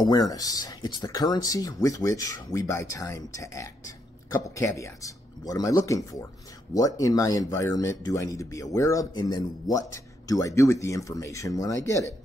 Awareness. It's the currency with which we buy time to act. Couple caveats. What am I looking for? What in my environment do I need to be aware of? And then what do I do with the information when I get it?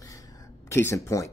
Case in point,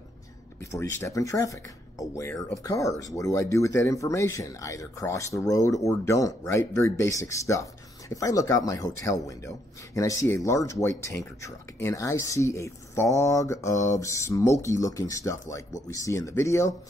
before you step in traffic, aware of cars. What do I do with that information? Either cross the road or don't, right? Very basic stuff. If I look out my hotel window and I see a large white tanker truck and I see a fog of smoky looking stuff like what we see in the video,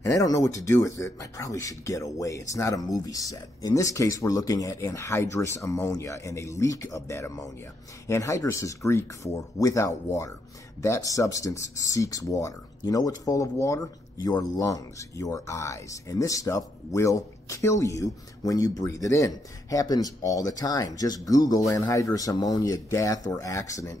and I don't know what to do with it, I probably should get away. It's not a movie set. In this case, we're looking at anhydrous ammonia and a leak of that ammonia. Anhydrous is Greek for without water. That substance seeks water. You know what's full of water? Your lungs, your eyes. And this stuff will kill you when you breathe it in. Happens all the time. Just Google anhydrous ammonia death or accident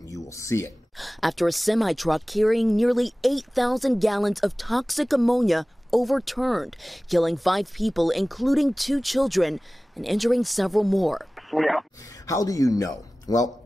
and you will see it. After a semi truck carrying nearly 8,000 gallons of toxic ammonia overturned, killing five people, including two children, and injuring several more. Yeah. How do you know? Well,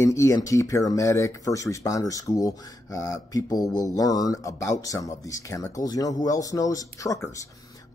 in EMT, paramedic, first responder school, uh, people will learn about some of these chemicals. You know who else knows? Truckers.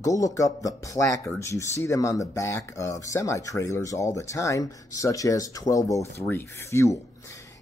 Go look up the placards. You see them on the back of semi trailers all the time, such as 1203 fuel.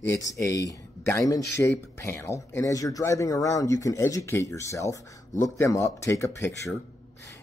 It's a diamond shaped panel, and as you're driving around, you can educate yourself, look them up, take a picture,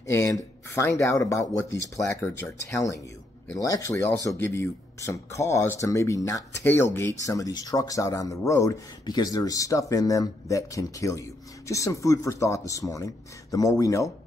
and find out about what these placards are telling you. It'll actually also give you some cause to maybe not tailgate some of these trucks out on the road because there is stuff in them that can kill you. Just some food for thought this morning. The more we know,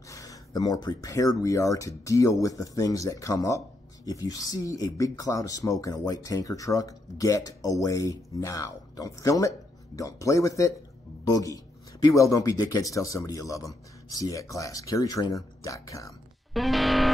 the more prepared we are to deal with the things that come up. If you see a big cloud of smoke in a white tanker truck, get away now. Don't film it. Don't play with it. Boogie. Be well, don't be dickheads. Tell somebody you love them. See you at class. CarryTrainer.com.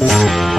Bye.